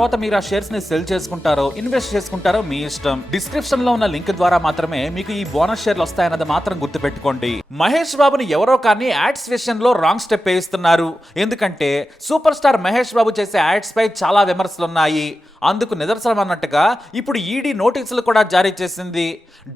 తర్వాత మీరు ఆ షేర్స్ని సెల్ చేసుకుంటారో ఇన్వెస్ట్ చేసుకుంటారో మీ ఇష్టం. డిస్క్రిప్షన్లో ఉన్న లింక్ ద్వారా మాత్రమే మీకు ఈ బోనస్ షేర్లు వస్తాయన్నది మాత్రం గుర్తుపెట్టుకోండి. మహేష్ బాబుని ఎవరో కానీ యాడ్స్ విషయంలో రాంగ్ స్టెప్ వేయిస్తున్నారు. ఎందుకంటే సూపర్ స్టార్ మహేష్ బాబు చేసే యాడ్స్ పై చాలా విమర్శలు ఉన్నాయి అందుకు నిదర్శనం అన్నట్టుగా ఇప్పుడు ఈడీ నోటీసులు కూడా జారీ చేసింది.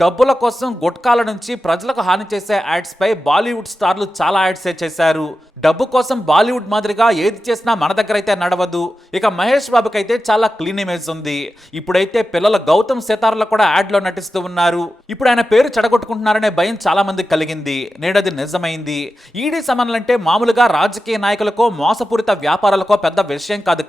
డబ్బుల కోసం గుట్కాల నుంచి ప్రజలకు హాని చేసే యాడ్స్ పై బాలీవుడ్ స్టార్లు చాలా యాడ్సే చేశారు. డబ్బు కోసం బాలీవుడ్ మాదిరిగా ఏది చేసినా మన దగ్గర అయితే నడవదు. ఇక మహేష్ బాబుకి అయితే చాలా క్లీన్ ఇమేజ్ ఉంది. ఇప్పుడైతే పిల్లల గౌతమ్ సితార్లు కూడా యాడ్లో నటిస్తూ ఉన్నారు. ఇప్పుడు ఆయన పేరు చెడగొట్టుకుంటున్నారనే భయం చాలా మంది కలిగింది. నేడది నిజమైంది. ఈడీ సమన్లంటే మామూలుగా రాజకీయ నాయకులకో మోసపూరిత వ్యాపారాలకో పెద్ద విషయం కాదు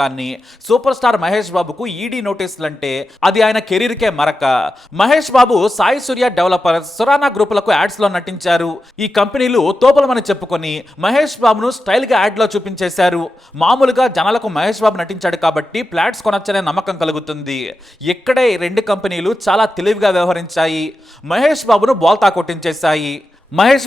కానీ సూపర్ స్టార్ మహేష్ బాబుకు ఈడీ నోటీసులు అంటే అది ఆయన కెరీర్కే మరక. మహేష్ బాబు సాయి సూర్య డెవలపర్ సురానా గ్రూపులకు యాడ్స్లో నటించారు. ఈ కంపెనీలు తోపలమని చెప్పుకొని మహేష్ బాబును స్టైల్గా యాడ్లో చూపించేశారు. మామూలుగా జనాలకు మహేష్ బాబు నటించాడు కాబట్టి ప్లాట్స్ కొనొచ్చనే నమ్మకం కలుగుతుంది. ఇక్కడే రెండు కంపెనీలు చాలా తెలివిగా వ్యవహరించాయి. మహేష్ బాబును బోల్తా కొట్టించేశాయి. మహేష్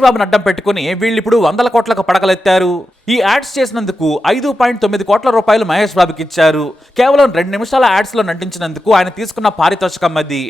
బాబును అడ్డం పెట్టుకుని వీళ్ళు ఇప్పుడు వందల కోట్లకు పడగలెత్తారు ఈ యాడ్స్ చేసినందుకు ఐదు పాయింట్ తొమ్మిది కోట్ల రూపాయలు మహేష్ బాబుకి ఇచ్చారు. కేవలం రెండు నిమిషాల యాడ్స్లో నటించినందుకు ఆయన తీసుకున్న పారితోషికం అది.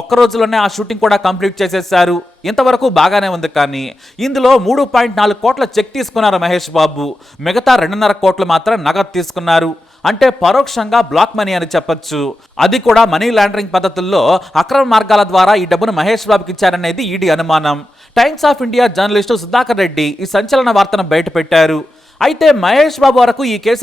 ఒక్క రోజులోనే ఆ షూటింగ్ కూడా కంప్లీట్ చేసేశారు ఇంతవరకు బాగానే ఉంది కానీ ఇందులో మూడు పాయింట్ నాలుగు కోట్ల చెక్ తీసుకున్నారు మహేష్ బాబు. మిగతా రెండున్నర కోట్లు మాత్రం నగదు తీసుకున్నారు. అంటే పరోక్షంగా బ్లాక్ మనీ అని చెప్పొచ్చు. అది కూడా మనీ లాండరింగ్ పద్ధతుల్లో అక్రమ మార్గాల ద్వారా ఈ డబ్బును మహేష్ బాబుకి ఇచ్చారనేది ఈడీ అనుమానం. Times of India journalist Sudhakar Reddy ఈ సంచలన వార్తను బయటపెట్టారు. అయితే మహేష్ బాబు వరకు ఈ కేసు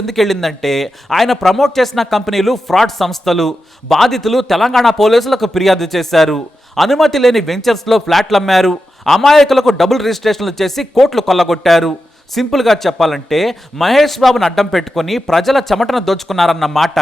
ఎందుకు వెళ్ళిందంటే ఆయన ప్రమోట్ చేసిన కంపెనీలు ఫ్రాడ్ సంస్థలు బాధితులు తెలంగాణ పోలీసులకు ఫిర్యాదు చేశారు. అనుమతి లేని వెంచర్స్లో ఫ్లాట్లు అమ్మారు. అమాయకులకు డబుల్ రిజిస్ట్రేషన్లు చేసి కోట్లు కొల్లగొట్టారు. సింపుల్గా చెప్పాలంటే మహేష్ బాబును అడ్డం పెట్టుకొని ప్రజల చెమటను దోచుకున్నారన్న మాట.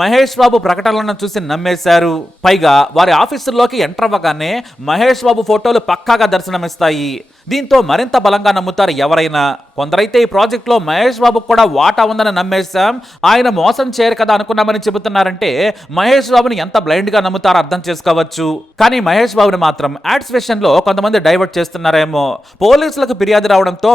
మహేష్ బాబు ప్రకటనలను చూసి నమ్మేశారు. పైగా వారి ఆఫీసుల్లోకి ఎంటర్ అవ్వగానే మహేష్ బాబు ఫోటోలు పక్కాగా దర్శనమిస్తాయి. దీంతో మరింత బలంగా నమ్ముతారు ఎవరైనా. కొందరైతే ఈ ప్రాజెక్ట్లో మహేష్ బాబు కూడా వాటా ఉందని నమ్మేశాం. ఆయన మోసం చేయరు కదా అనుకున్నామని చెబుతున్నారంటే మహేష్ బాబుని ఎంత బ్లైండ్గా నమ్ముతారో అర్థం చేసుకోవచ్చు. కానీ మహేష్ బాబుని మాత్రం యాడ్స్ విషయంలో కొంతమంది డైవర్ట్ చేస్తున్నారేమో. పోలీసులకు ఫిర్యాదు రావడంతో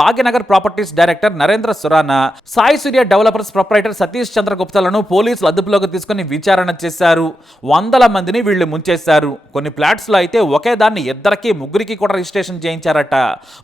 Bhagyanagar properties director Narendra Surana Sai Surya developers proprietor Satish Chandra గుప్తలను పోలీసులు అదుపులోకి తీసుకుని విచారణ చేశారు. వందల మందిని వీళ్ళు ముంచేశారు. కొన్ని ఫ్లాట్స్లో అయితే ఒకే దాన్ని ఇద్దరికి ముగ్గురికి కూడా రిజిస్ట్రేషన్ చేయించారట.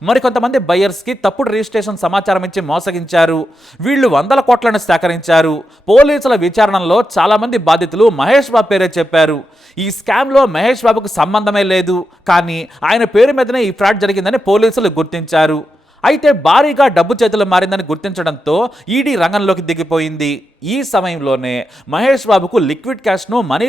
మరికొంతమంది బయ్యర్స్కి తప్పుడు రిజిస్ట్రేషన్ సమాచారం ఇచ్చి మోసగించారు. వీళ్ళు వందల కోట్లను సేకరించారు. పోలీసుల విచారణలో చాలామంది బాధితులు మహేష్ బాబు పేరే చెప్పారు. ఈ స్కామ్లో మహేష్ బాబుకు సంబంధమే లేదు. కానీ ఆయన పేరు మీదనే ఈ ఫ్రాడ్ జరిగిందని పోలీసులు గుర్తించారు. అయితే భారీగా డబ్బు చేతులు మారిందని గుర్తించడంతో ఈడీ రంగంలోకి దిగిపోయింది. ఈ సమయంలోనే మహేష్ బాబుకు లిక్విడ్ క్యాష్ను మనీ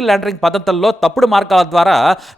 లాండరింగ్ పద్ధతుల్లో తప్పుడు మార్గాల ద్వారా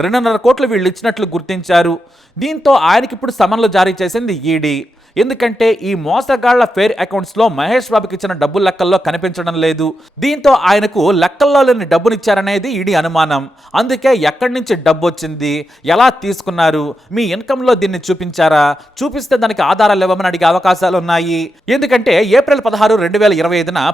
రెండున్నర కోట్లు వీళ్ళు ఇచ్చినట్లు గుర్తించారు. దీంతో ఆయనకి ఇప్పుడు సమన్లు జారీ చేసింది ఈడీ. ఎందుకంటే ఈ మోసగాళ్ళ ఫేర్ అకౌంట్స్లో మహేష్ బాబుకి ఇచ్చిన డబ్బు లెక్కల్లో కనిపించడం లేదు. దీంతో ఆయనకు లెక్కల్లో లేని డబ్బునిచ్చారనేది ఈడీ అనుమానం. అందుకే ఎక్కడి నుంచి డబ్బు వచ్చింది ఎలా తీసుకున్నారు? మీ ఇన్కంలో దీన్ని చూపించారా? చూపిస్తే దానికి ఆధారాలు ఇవ్వమని అడిగే అవకాశాలు ఉన్నాయి. ఎందుకంటే ఏప్రిల్ పదహారు రెండు వేల ఇరవై ఐదున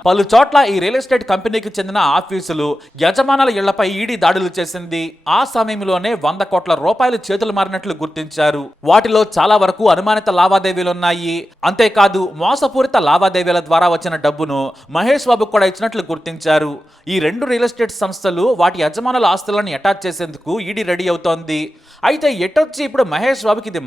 పలు చోట్ల ఈ రియల్ ఎస్టేట్ కంపెనీకి చెందిన ఆఫీసులు యజమానుల ఇళ్ళపై ఈడీ దాడులు చేసింది. ఆ సమయంలోనే వంద కోట్ల రూపాయలు చేతులు మారినట్లు గుర్తించారు. వాటిలో చాలా వరకు అనుమానిత లావాదేవీలు ఉన్నాయి. అంతేకాదు మోసపూరిత లావాదేవీల ద్వారా వచ్చిన డబ్బును మహేష్ బాబుకు కూడా ఇచ్చినట్లు గుర్తించారు. ఈ రెండు రియల్ ఎస్టేట్ సంస్థలు వాటి యజమానుల ఆస్తులను అటాచ్ చేసేందుకు ఈడీ రెడీ అవుతోంది. అయితే ఎటొచ్చి ఇప్పుడు మహేష్ బాబుకి ఇది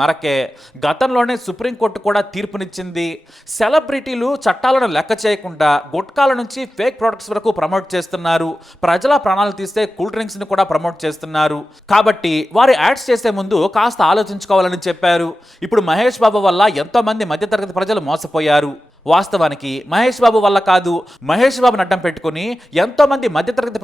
మరకే? గతంలోనే సుప్రీంకోర్టు కూడా తీర్పునిచ్చింది. సెలబ్రిటీలు చట్టాలను లెక్క చేయకుండా గుట్కాల నుంచి ఫేక్ ప్రొడక్ట్స్ వరకు ప్రమోట్ చేస్తున్నారు. ప్రజల ప్రాణాలు తీస్తే కూల్ డ్రింక్స్ని కూడా ప్రమోట్ చేస్తున్నారు. కాబట్టి వారి యాడ్స్ చేసే ముందు కాస్త ఆలోచించుకోవాలని చెప్పారు. ఇప్పుడు మహేష్ బాబు వల్ల ఎంతో మంది మధ్యతరగతి ప్రజలు మోసపోయారు. వాస్తవానికి మహేష్ బాబు వల్ల కాదు మహేష్ బాబును అడ్డం పెట్టుకుని ఎంతో మంది మధ్యతరగతి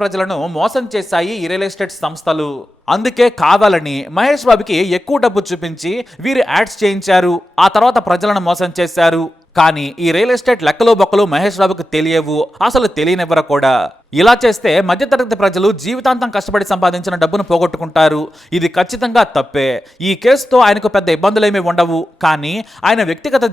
ప్రజలను మోసం చేశాయి ఈ రియల్ ఎస్టేట్ సంస్థలు. అందుకే కావాలని మహేష్ బాబుకి ఎక్కువ డబ్బు చూపించి వీరు యాడ్స్ చేయించారు ఆ తర్వాత ప్రజలను మోసం చేశారు. కానీ ఈ రియల్ ఎస్టేట్ లెక్కలు బొక్కలు మహేష్ బాబుకు తెలియవు అసలు తెలియనివ్వరు కూడా. ఇలా చేస్తే మధ్యతరగతి ప్రజలు జీవితాంతం కష్టపడి సంపాదించిన డబ్బును పోగొట్టుకుంటారు. ఇది ఖచ్చితంగా తప్పే. ఈ కేసుతో ఆయనకు పెద్ద ఇబ్బందులేమీ ఉండవు. కానీ ఆయన వ్యక్తిగత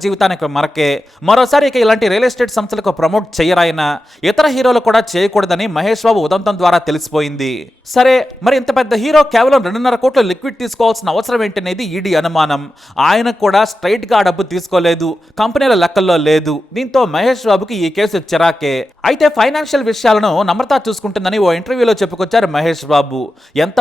జీవితానికి మరకే. మరోసారి ఇక ఇలాంటి రియల్ ఎస్టేట్ సంస్థలకు ప్రమోట్ చేయరాయన. ఇతర హీరోలు కూడా చేయకూడదని మహేష్ బాబు ఉదంతం ద్వారా తెలిసిపోయింది. సరే మరి ఇంత పెద్ద హీరో కేవలం రెండున్నర కోట్లు లిక్విడ్ తీసుకోవాల్సిన అవసరం ఏంటనేది ఈడీ అనుమానం. ఆయన కూడా స్ట్రైట్గా డబ్బు తీసుకోలేదు. కంపెనీల లెక్కల్లో లేదు. దీంతో మహేష్ బాబుకి ఈ కేసు చిరాకే. అయితే ఫైనాన్షియల్ విషయాలను నమ్రత చూసుకుంటుందని ఓ ఇంటర్వ్యూలో చెప్పుకొచ్చారు మహేష్ బాబు. ఎంత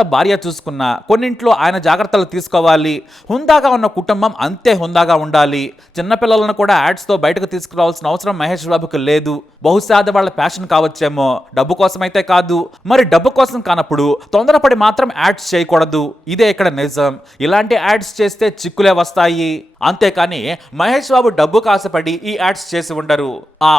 భార్య చూసుకున్నా కొన్నింట్లో ఆయన జాగ్రత్తలు తీసుకోవాలి. హుందాగా ఉన్న కుటుంబం అంతే హుందాగా ఉండాలి. చిన్నపిల్లలను కూడా యాడ్స్తో బయటకు తీసుకురావాల్సిన అవసరం మహేష్ బాబుకు లేదు. బహుశా అది వాళ్ళ ప్యాషన్ కావచ్చేమో. డబ్బు కోసమైతే కాదు. మరి డబ్బు కోసం కానప్పుడు తొందరపడి మాత్రం యాడ్స్ చేయకూడదు. ఇదే ఇక్కడ నిజం. ఇలాంటి యాడ్స్ చేస్తే చిక్కులే వస్తాయి. అంతేకాని మహేష్ బాబు డబ్బు కాసపడి ఈ యాడ్స్ చేసి ఉండరు. ఆ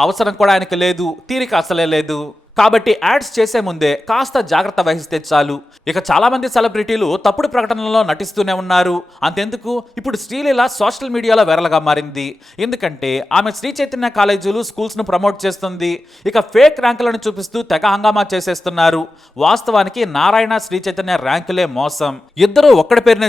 అవసరం కూడా ఆయనకి లేదు. తీరిక అసలే లేదు. కాబట్టి యాడ్స్ చేసే ముందే కాస్త జాగ్రత్త వహిస్తే చాలు. ఇక చాలా మంది సెలబ్రిటీలు తప్పుడు ప్రకటనలో నటిస్తూనే ఉన్నారు. అంతెందుకు? ఇప్పుడు శ్రీలీల సోషల్ మీడియాలో వైరల్గా మారింది. ఎందుకంటే ఆమె శ్రీ చైతన్య కాలేజీలు స్కూల్స్ను ప్రమోట్ చేస్తుంది. ఇక ఫేక్ ర్యాంకులను చూపిస్తూ తెగ హంగామా చేసేస్తున్నారు. వాస్తవానికి నారాయణ శ్రీ చైతన్య ర్యాంకులే మోసం. ఇద్దరు ఒక్కడి పేరునే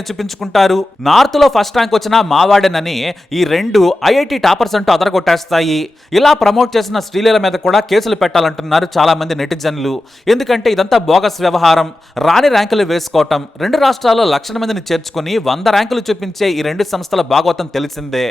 చూపించుకుంటారు. నార్త్లో ఫస్ట్ ర్యాంక్ వచ్చిన మావాడెనని ఈ రెండు ఐఐటి టాపర్స్ అంటూ అదరగొట్టేస్తాయి. ఇలా ప్రమోట్ చేసిన శ్రీలీల మీద కూడా కేసులు పెట్టాలంటున్నారు చాలా మంది నెటిజన్లు. ఎందుకంటే ఇదంతా బోగస్ వ్యవహారం. రాని ర్యాంకులు వేసుకోవటం. రెండు రాష్ట్రాల్లో లక్షల మందిని చేర్చుకుని వంద ర్యాంకులు చూపించే ఈ రెండు సంస్థల భాగవతం తెలిసిందే.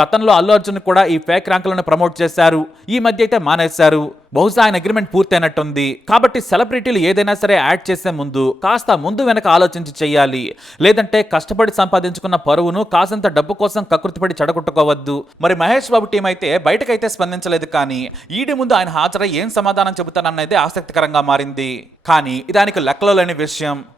గతంలో అల్లు అర్జున్ కూడా ఈ ఫేక్ ర్యాంకులను ప్రమోట్ చేశారు. ఈ మధ్య అయితే మానేశారు. బహుశా ఆయన అగ్రిమెంట్ పూర్తయినట్టుంది. కాబట్టి సెలబ్రిటీలు ఏదైనా సరే యాడ్ చేసే ముందు కాస్త ముందు వెనక ఆలోచించి చేయాలి. లేదంటే కష్టపడి సంపాదించుకున్న పరువును కాసంత డబ్బు కోసం కకృతిపడి చెడగొట్టుకోవద్దు. మరి మహేష్ బాబు టీం అయితే బయటకైతే స్పందించలేదు కానీ ఈడి ముందు ఆయన హాజరై ఏం సమాధానం చెబుతానన్నది ఆసక్తికరంగా మారింది. కానీ ఇదానికి లెక్కలో లేని విషయం.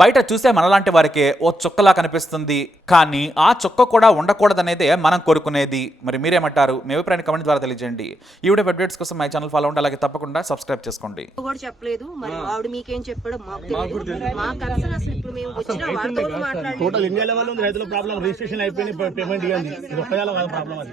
బయట చూసే మనలాంటి వారికే ఓ చుక్కలా కనిపిస్తుంది. కానీ ఆ చుక్క కూడా ఉండకూడదనేదే మనం కోరుకునేది. మరి మీరేమంటారు? మీ అభిప్రాయాన్ని కమెంట్ ద్వారా తెలియజేయండి. ఈ వీడియో అప్డేట్స్ కోసం మై ఛానల్ ఫాలో ఉంటే అలాగే తప్పకుండా సబ్స్క్రైబ్ చేసుకోండి. కూడా చెప్పలేదు మరి ఆవిడ మీకేం చెప్పాడో మాకు తెలియదు. మా కన్సర్న్ అసలు ఇప్పుడు మేము వచ్చిన వారితో మాట్లాడి టోటల్ ఇండియా లెవెల్ ఉంది రైతుల ప్రాబ్లం రిజిస్ట్రేషన్ అయిపోయింది ఇప్పుడు పేమెంట్ ఇవ్వండి. ఇది వాళ్ళ ప్రాబ్లం అది.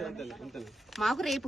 మాకు రేపు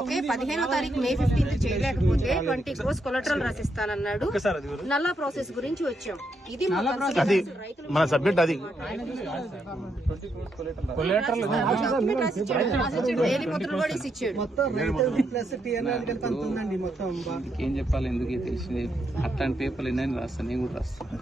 ఓకే పదిహేనో తారీఖు మే ఫిఫ్టీన్త్ చేయలేకపోతే ట్వంటీ క్రోస్ కొలెటరల్ రాసిస్తానన్నాడు. నల్లా ప్రాసెస్ గురించి వచ్చాం. ఇది మన సబ్జెక్ట్ అది. ఏం చెప్పాలి? ఎందుకు తెలిసింది? అట్లాంటి పేపర్లు ఎన్నైనా రాస్తాను నేను కూడా రాస్తాను.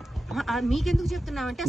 మీకెందుకు చెప్తున్నామంటే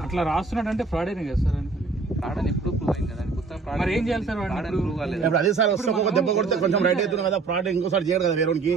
అట్లా రాస్తున్నాడు అంటే ఫ్రాడ్ అయినా కదా సార్ అని. ప్రాడని ఎప్పుడు ప్రూవ్ అయింది దానికి ఉత్తరం ప్రాడని మరి ఏం చేయాలి సార్ వాడిని? ప్రాడని ప్రూవ్ కాలేదు ఇప్పుడు అదే సార్ వస్తే ఒక దెబ్బ కొడితే కొంచెం రైట్ అవుతుంది కదా ఫ్రాడ్ ఇంకోసారి చేయడు కదా వేరేకి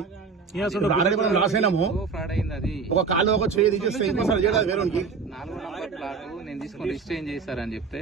ఆల్రెడీ మనం లాస్ అయినాము ఫ్రాడ్ అయింది అది ఒక కాలు ఒక చేయి తీసేస్తే ఇంకోసారి చేయడు కదా వేరేకి నాలుగు నంబర్ ప్లాట్ నేను తీసుకొని రిజిస్టర్ ఏం చేశారని చెప్తే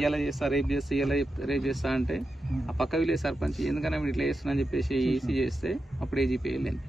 ఇలా చేస్తా రేపు చేస్తా ఇలా రేపు చేస్తా అంటే ఆ పక్క విలేజ్ సర్పంచ్ ఎందుకన్నా మీరు ఇట్లా చేస్తున్నా అని చెప్పేసి ఈసీ చేస్తే అప్పుడు ఏజీపీ వెళ్ళింది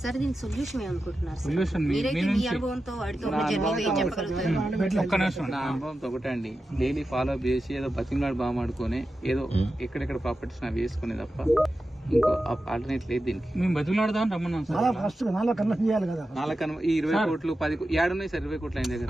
సరే దీనికి సొల్యూషన్ ఏమనుకుంటున్నారు మీరైతే మీ. అనుభవంతో ఒక్క నిమిషం. నా అనుభవంతో ఒకటే అండి. డైలీ ఫాలో అప్ చేసి ఏదో బతిమలాడు బామాడుకొని ఏదో ఎక్కడెక్కడ ప్రాపర్టీస్ అవి వేసుకునే తప్ప ఇంకో ఆల్టర్నేట్ లేదు దీనికి. మేము బతుకులాడదాం రమ్మన్నాం సార్. నాలుగు కను- ఈ ఇరవై కోట్లు పది ఏడున్నాయి సార్ ఇరవై కోట్లు అయిన దగ్గర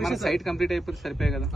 మనకి సైట్ కంప్లీట్ అయిపోతే సరిపోయాయి కదా.